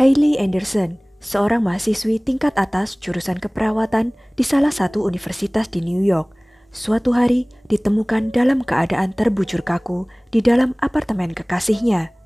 Hailey Anderson, seorang mahasiswi tingkat atas jurusan keperawatan di salah satu universitas di New York, suatu hari ditemukan dalam keadaan terbujur kaku di dalam apartemen kekasihnya.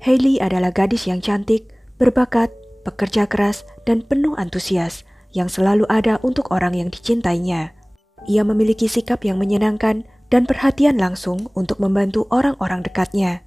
Hailey adalah gadis yang cantik, berbakat, pekerja keras, dan penuh antusias yang selalu ada untuk orang yang dicintainya. Ia memiliki sikap yang menyenangkan dan perhatian langsung untuk membantu orang-orang dekatnya.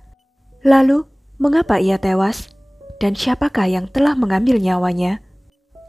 Lalu, mengapa ia tewas? Dan siapakah yang telah mengambil nyawanya?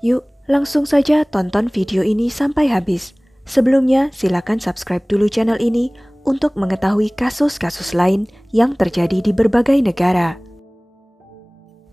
Yuk, langsung saja tonton video ini sampai habis. Sebelumnya, silakan subscribe dulu channel ini untuk mengetahui kasus-kasus lain yang terjadi di berbagai negara.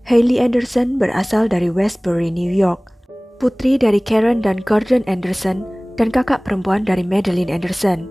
Hailey Anderson berasal dari Westbury, New York. Putri dari Karen dan Gordon Anderson dan kakak perempuan dari Madeline Anderson.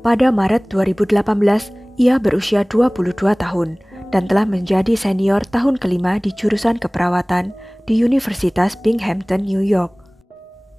Pada Maret 2018, ia berusia 22 tahun dan telah menjadi senior tahun kelima di jurusan keperawatan di Universitas Binghamton, New York.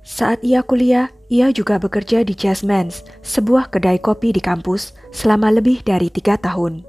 Saat ia kuliah, ia juga bekerja di Jasmine's, sebuah kedai kopi di kampus, selama lebih dari tiga tahun.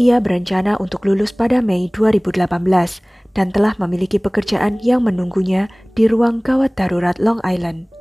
Ia berencana untuk lulus pada Mei 2018 dan telah memiliki pekerjaan yang menunggunya di ruang gawat darurat Long Island.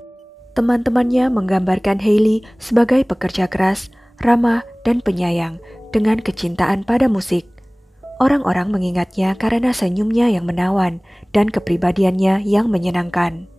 Teman-temannya menggambarkan Hailey sebagai pekerja keras, ramah, dan penyayang dengan kecintaan pada musik. Orang-orang mengingatnya karena senyumnya yang menawan dan kepribadiannya yang menyenangkan.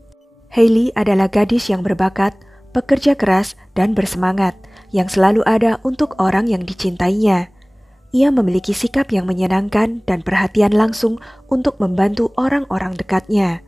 Hailey adalah gadis yang berbakat, pekerja keras, dan bersemangat yang selalu ada untuk orang yang dicintainya. Ia memiliki sikap yang menyenangkan dan perhatian langsung untuk membantu orang-orang dekatnya.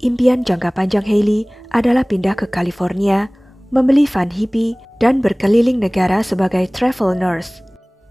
Impian jangka panjang Hailey adalah pindah ke California, membeli van hippie, dan berkeliling negara sebagai travel nurse.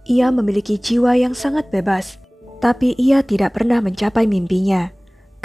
Ia memiliki jiwa yang sangat bebas, tapi ia tidak pernah mencapai mimpinya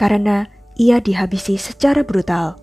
karena ia dihabisi secara brutal.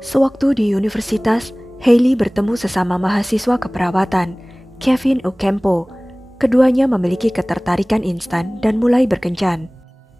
Sewaktu di universitas, Hailey bertemu sesama mahasiswa keperawatan, Kevin Ocampo. Keduanya memiliki ketertarikan instan dan mulai berkencan.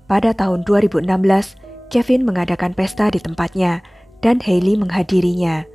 Pada tahun 2016, Kevin mengadakan pesta di tempatnya dan Hailey menghadirinya.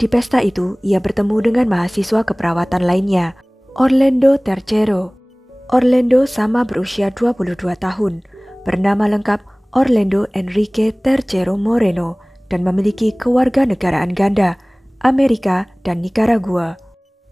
Di pesta itu, ia bertemu dengan mahasiswa keperawatan lainnya, Orlando Tercero. Orlando sama berusia 22 tahun, bernama lengkap Orlando Enrique Tercero Moreno dan memiliki kewarganegaraan ganda, Amerika dan Nicaragua.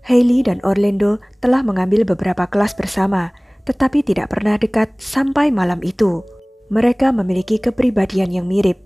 Hailey dan Orlando telah mengambil beberapa kelas bersama, tetapi tidak pernah dekat sampai malam itu. Mereka memiliki kepribadian yang mirip.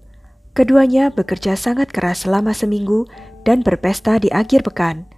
Keduanya bekerja sangat keras selama seminggu dan berpesta di akhir pekan.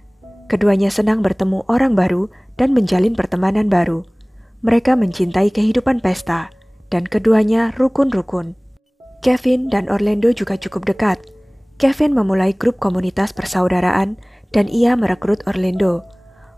Keduanya senang bertemu orang baru dan menjalin pertemanan baru. Mereka mencintai kehidupan pesta, dan keduanya rukun-rukun. Kevin dan Orlando juga cukup dekat. Kevin memulai grup komunitas persaudaraan, dan ia merekrut Orlando.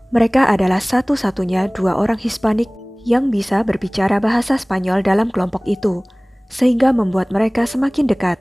Mereka adalah satu-satunya dua orang Hispanik yang bisa berbicara bahasa Spanyol dalam kelompok itu, sehingga membuat mereka semakin dekat.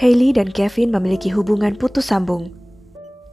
Hailey dan Kevin memiliki hubungan putus sambung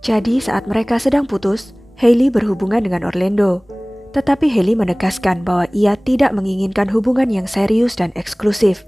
jadi saat mereka sedang putus, Hailey berhubungan dengan Orlando. Tetapi Hailey menegaskan bahwa ia tidak menginginkan hubungan yang serius dan eksklusif.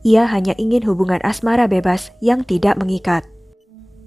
Ia hanya ingin hubungan asmara bebas yang tidak mengikat.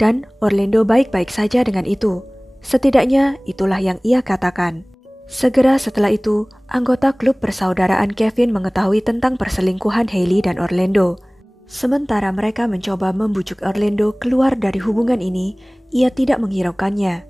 Dan Orlando baik-baik saja dengan itu. Setidaknya itulah yang ia katakan. Segera setelah itu, anggota klub persaudaraan Kevin mengetahui tentang perselingkuhan Hailey dan Orlando. Sementara mereka mencoba membujuk Orlando keluar dari hubungan ini, ia tidak menghiraukannya.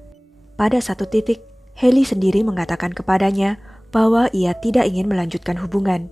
Pada satu titik, Haley sendiri mengatakan kepadanya bahwa ia tidak ingin melanjutkan hubungan,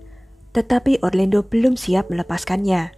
tetapi Orlando belum siap melepaskannya.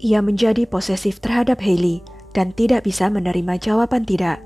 Ia menjadi posesif terhadap Haley dan tidak bisa menerima jawaban tidak.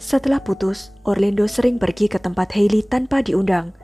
Setelah putus, Orlando sering pergi ke tempat Haley tanpa diundang.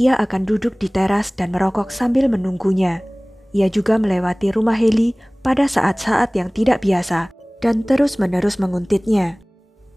Ia akan duduk di teras dan merokok sambil menunggunya. Ia juga melewati rumah Heli pada saat-saat yang tidak biasa dan terus-menerus menguntitnya.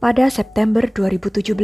Pada September 2017,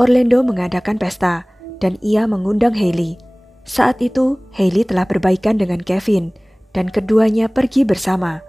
Orlando mengadakan pesta dan ia mengundang Haley. Saat itu, Haley telah berbaikan dengan Kevin dan keduanya pergi bersama.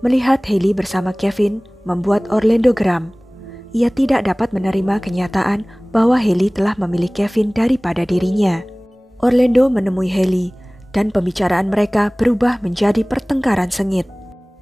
Melihat Haley bersama Kevin membuat Orlando geram. Ia tidak dapat menerima kenyataan bahwa Haley telah memilih Kevin daripada dirinya. Orlando menemui Haley dan pembicaraan mereka berubah menjadi pertengkaran sengit.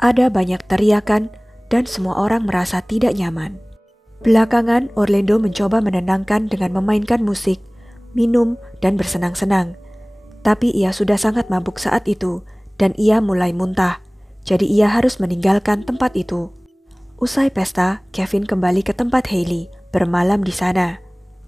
Ada banyak teriakan dan semua orang merasa tidak nyaman. Belakangan, Orlando mencoba menenangkan dengan memainkan musik, minum, dan bersenang-senang. Tapi ia sudah sangat mabuk saat itu dan ia mulai muntah. Jadi ia harus meninggalkan tempat itu. Usai pesta, Kevin kembali ke tempat Hailey, bermalam di sana.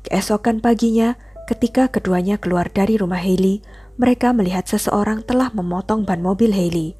Keesokan paginya, ketika keduanya keluar dari rumah Hailey, mereka melihat seseorang telah memotong ban mobil Hailey.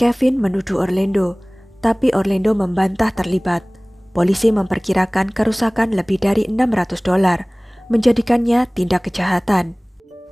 Kevin menuduh Orlando, tapi Orlando membantah terlibat. Polisi memperkirakan kerusakan lebih dari 600 dolar, menjadikannya tindak kejahatan.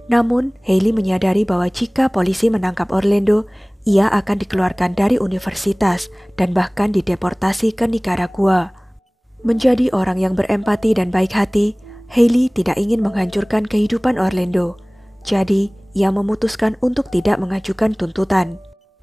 Namun, Hailey menyadari bahwa jika polisi menangkap Orlando, ia akan dikeluarkan dari universitas dan bahkan dideportasi ke Nicaragua. Menjadi orang yang berempati dan baik hati, Hailey tidak ingin menghancurkan kehidupan Orlando. Jadi, ia memutuskan untuk tidak mengajukan tuntutan.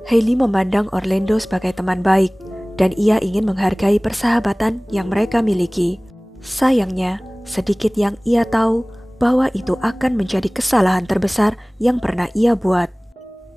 Hailey memandang Orlando sebagai teman baik, dan ia ingin menghargai persahabatan yang mereka miliki. Sayangnya, sedikit yang ia tahu bahwa itu akan menjadi kesalahan terbesar yang pernah ia buat.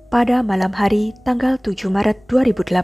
Pada malam hari tanggal 7 Maret 2018,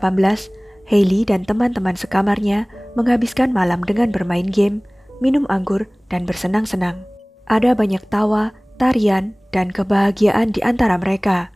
Hailey dan teman-teman sekamarnya menghabiskan malam dengan bermain game, minum anggur, dan bersenang-senang. Ada banyak tawa, tarian, dan kebahagiaan di antara mereka.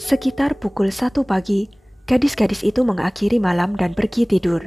Sekitar pukul satu pagi, gadis-gadis itu mengakhiri malam dan pergi tidur.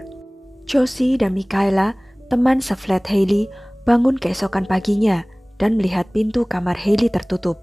Josie dan Michaela, teman seflat Hailey, bangun keesokan paginya dan melihat pintu kamar Haley tertutup.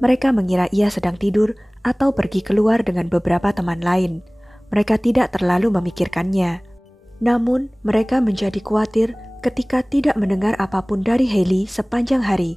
Mereka mengira ia sedang tidur atau pergi keluar dengan beberapa teman lain. Mereka tidak terlalu memikirkannya. Namun, mereka menjadi khawatir ketika tidak mendengar apa pun dari Haley sepanjang hari.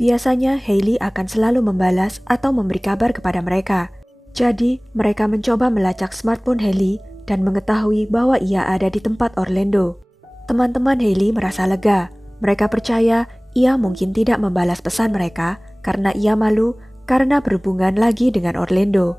Biasanya Haley akan selalu membalas atau memberi kabar kepada mereka. Jadi, mereka mencoba melacak smartphone Haley dan mengetahui bahwa ia ada di tempat Orlando. Teman-teman Haley merasa lega. Mereka percaya ia mungkin tidak membalas pesan mereka karena ia malu karena berhubungan lagi dengan Orlando.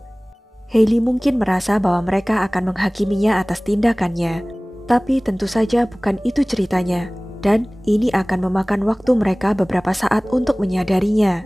Hailey mungkin merasa bahwa mereka akan menghakiminya atas tindakannya, tapi tentu saja bukan itu ceritanya, dan ini akan memakan waktu mereka beberapa saat untuk menyadarinya.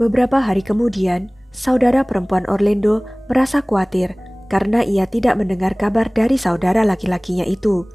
Beberapa hari kemudian, saudara perempuan Orlando merasa khawatir karena ia tidak mendengar kabar dari saudara laki-lakinya itu.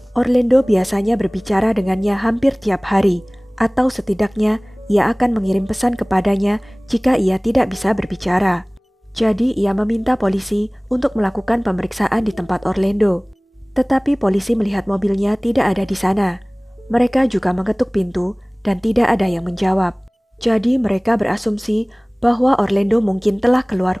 Orlando biasanya berbicara dengannya hampir tiap hari, atau setidaknya ia akan mengirim pesan kepadanya jika ia tidak bisa berbicara. Jadi ia meminta polisi untuk melakukan pemeriksaan di tempat Orlando. Tetapi polisi melihat mobilnya tidak ada di sana. Mereka juga mengetuk pintu dan tidak ada yang menjawab. Jadi mereka berasumsi bahwa Orlando mungkin telah keluar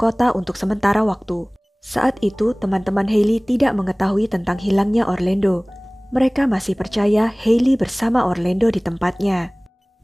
kota untuk sementara waktu. Saat itu teman-teman Hailey tidak mengetahui tentang hilangnya Orlando mereka masih percaya Hailey bersama Orlando di tempatnya.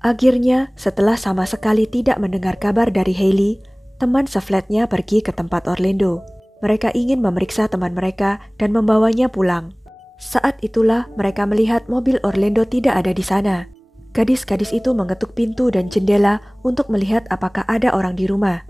Akhirnya, setelah sama sekali tidak mendengar kabar dari Hailey, teman seflatnya pergi ke tempat Orlando. Mereka ingin memeriksa teman mereka dan membawanya pulang. Saat itulah mereka melihat mobil Orlando tidak ada di sana. Gadis-gadis itu mengetuk pintu dan jendela untuk melihat apakah ada orang di rumah.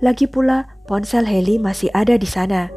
Lagi pula, ponsel Hailey masih ada di sana.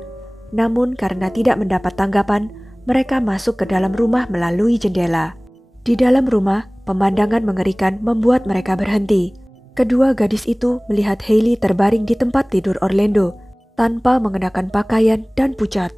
Namun karena tidak mendapat tanggapan, mereka masuk ke dalam rumah melalui jendela. Di dalam rumah, pemandangan mengerikan membuat mereka berhenti. Kedua gadis itu melihat Hailey terbaring di tempat tidur Orlando tanpa mengenakan pakaian dan pucat.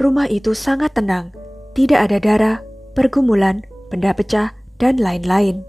Rumah itu sangat tenang, tidak ada darah, pergumulan, benda pecah, dan lain-lain.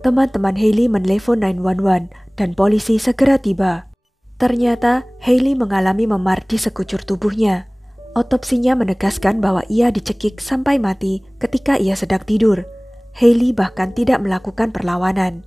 Teman-teman Hailey menelpon 911 dan polisi segera tiba. Ternyata Hailey mengalami memar di sekucur tubuhnya. Otopsinya menegaskan bahwa ia dicekik sampai mati ketika ia sedang tidur. Hailey bahkan tidak melakukan perlawanan.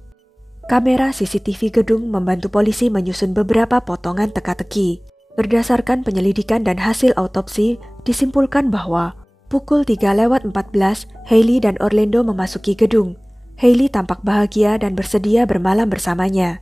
Kamera CCTV gedung membantu polisi menyusun beberapa potongan teka-teki. Berdasarkan penyelidikan dan hasil autopsi, disimpulkan bahwa pukul 3 lewat 14, Hailey dan Orlando memasuki gedung. Hailey tampak bahagia dan bersedia bermalam bersamanya.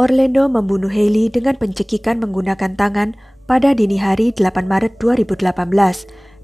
Orlando membunuh Hailey dengan pencekikan menggunakan tangan pada dini hari 8 Maret 2018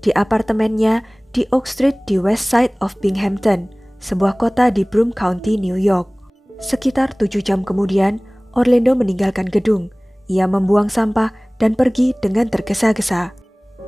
di apartemennya di Oak Street di West Side of Binghamton, sebuah kota di Broome County, New York. Sekitar tujuh jam kemudian, Orlando meninggalkan gedung. Ia membuang sampah dan pergi dengan tergesa-gesa.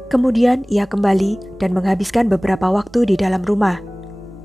Kemudian ia kembali dan menghabiskan beberapa waktu di dalam rumah.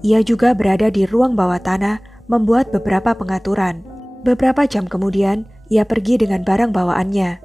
Ia juga berada di ruang bawah tanah membuat beberapa pengaturan. Beberapa jam kemudian, ia pergi dengan barang bawaannya.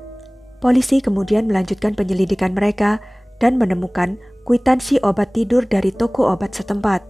Polisi kemudian melanjutkan penyelidikan mereka dan menemukan kwitansi obat tidur dari toko obat setempat.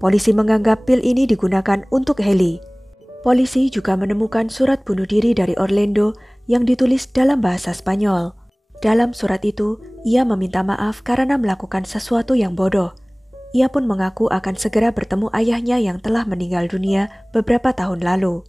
Polisi menganggap pil ini digunakan untuk Heli. Polisi juga menemukan surat bunuh diri dari Orlando yang ditulis dalam bahasa Spanyol. Dalam surat itu, ia meminta maaf karena melakukan sesuatu yang bodoh. Ia pun mengaku akan segera bertemu ayahnya yang telah meninggal dunia beberapa tahun lalu.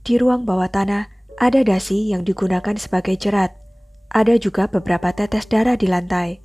Di ruang bawah tanah, ada dasi yang digunakan sebagai jerat. Ada juga beberapa tetes darah di lantai.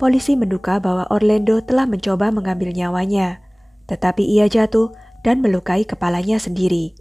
Polisi menduga bahwa Orlando telah mencoba mengambil nyawanya, tetapi ia jatuh dan melukai kepalanya sendiri.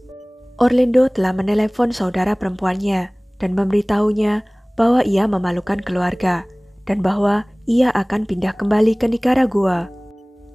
Orlando telah menelepon saudara perempuannya dan memberitahunya bahwa ia memalukan keluarga dan bahwa ia akan pindah kembali ke Nicaragua.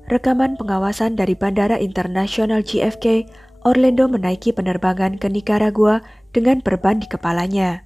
Rekaman pengawasan dari Bandara Internasional JFK, Orlando menaiki penerbangan ke Nicaragua dengan perban di kepalanya.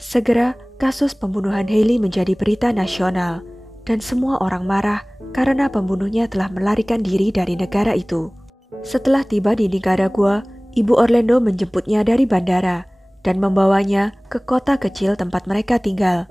Segera, kasus pembunuhan Haley menjadi berita nasional, dan semua orang marah karena pembunuhnya telah melarikan diri dari negara itu. Setelah tiba di Nicaragua, Ibu Orlando menjemputnya dari bandara dan membawanya ke kota kecil tempat mereka tinggal.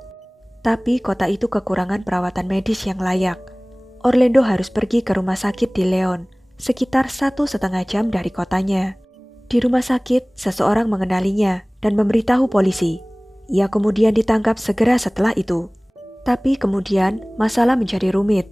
Tapi kota itu kekurangan perawatan medis yang layak. Orlando harus pergi ke rumah sakit di Leon, sekitar satu setengah jam dari kotanya. Di rumah sakit, seseorang mengenalinya dan memberitahu polisi. Ia kemudian ditangkap segera setelah itu. Tapi kemudian masalah menjadi rumit.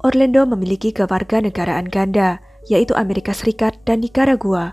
Orlando memiliki kewarganegaraan ganda, yaitu Amerika Serikat dan Nicaragua.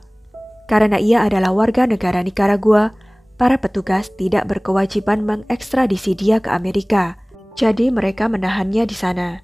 Karena ia adalah warga negara Nicaragua, para petugas tidak berkewajiban mengekstradisi dia ke Amerika, jadi mereka menahannya di sana.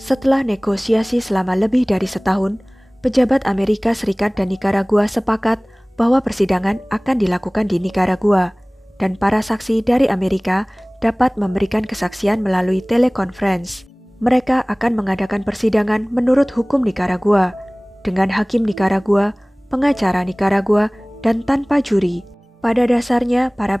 Setelah negosiasi selama lebih dari setahun, pejabat Amerika Serikat dan Nicaragua sepakat bahwa persidangan akan dilakukan di Nicaragua, dan para saksi dari Amerika dapat memberikan kesaksian melalui telekonferensi. Mereka akan mengadakan persidangan menurut hukum Nicaragua, dengan hakim Nicaragua, pengacara Nicaragua, dan tanpa juri. Pada dasarnya, para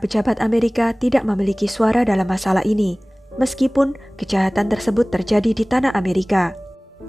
pejabat Amerika tidak memiliki suara dalam masalah ini, meskipun kejahatan tersebut terjadi di tanah Amerika.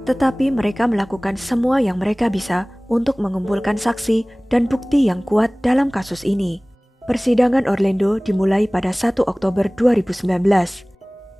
Tetapi mereka melakukan semua yang mereka bisa untuk mengumpulkan saksi dan bukti yang kuat dalam kasus ini. Persidangan Orlando dimulai pada 1 Oktober 2019.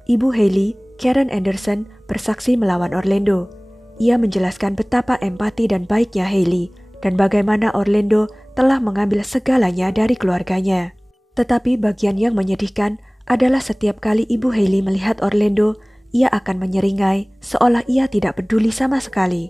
Ibu Haley, Karen Anderson, bersaksi melawan Orlando. Ia menjelaskan betapa empati dan baiknya Haley dan bagaimana Orlando telah mengambil segalanya dari keluarganya. Tetapi bagian yang menyedihkan adalah setiap kali Ibu Haley melihat Orlando, ia akan menyeringai seolah ia tidak peduli sama sekali.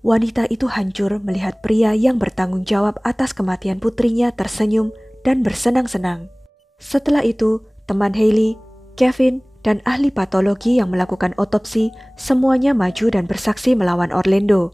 Wanita itu hancur melihat pria yang bertanggung jawab atas kematian putrinya tersenyum dan bersenang-senang. Setelah itu, teman Haley, Kevin, dan ahli patologi yang melakukan otopsi semuanya maju dan bersaksi melawan Orlando.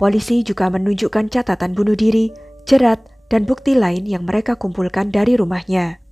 Polisi juga menunjukkan catatan bunuh diri jerat, dan bukti lain yang mereka kumpulkan dari rumahnya.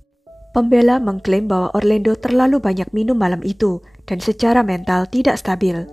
Pembela mengklaim bahwa Orlando terlalu banyak minum malam itu dan secara mental tidak stabil.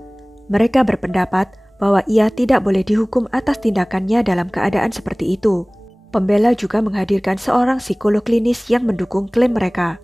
Mereka berpendapat bahwa ia tidak boleh dihukum atas tindakannya dalam keadaan seperti itu. Pembela juga menghadirkan seorang psikolog klinis yang mendukung klaim mereka.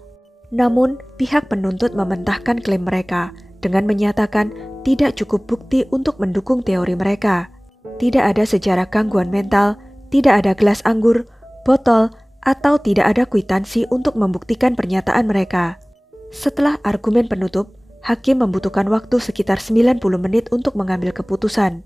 Namun, pihak penuntut mementahkan klaim mereka dengan menyatakan tidak cukup bukti untuk mendukung teori mereka. Tidak ada sejarah gangguan mental tidak ada gelas anggur, botol, atau tidak ada kwitansi untuk membuktikan pernyataan mereka. Setelah argumen penutup, hakim membutuhkan waktu sekitar 90 menit untuk mengambil keputusan.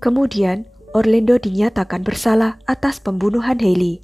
Kemudian, Orlando dinyatakan bersalah atas pembunuhan Haley.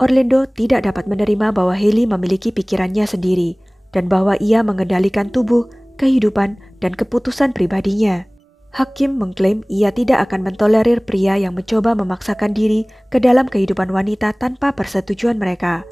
Orlando tidak dapat menerima bahwa Haley memiliki pikirannya sendiri dan bahwa ia mengendalikan tubuh, kehidupan, dan keputusan pribadinya. Hakim mengklaim ia tidak akan mentolerir pria yang mencoba memaksakan diri ke dalam kehidupan wanita tanpa persetujuan mereka.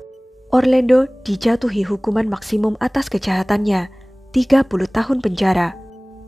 Orlando dijatuhi hukuman maksimum atas kejahatannya, 30 tahun penjara.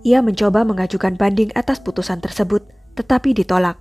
Ia mencoba mengajukan banding atas putusan tersebut, tetapi ditolak,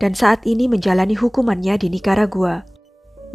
dan saat ini menjalani hukumannya di Nicaragua.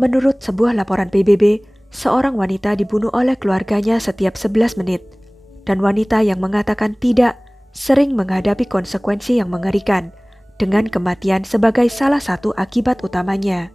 Menurut sebuah laporan PBB, seorang wanita dibunuh oleh keluarganya setiap 11 menit, dan wanita yang mengatakan tidak sering menghadapi konsekuensi yang mengerikan, dengan kematian sebagai salah satu akibat utamanya.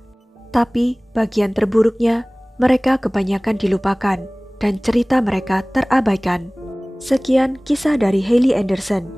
Tapi bagian terburuknya, mereka kebanyakan dilupakan dan cerita mereka terabaikan. Sekian kisah dari Hailey Anderson.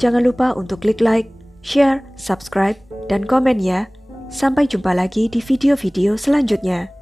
Jangan lupa untuk klik like, share, subscribe, dan komen ya. Sampai jumpa lagi di video-video selanjutnya.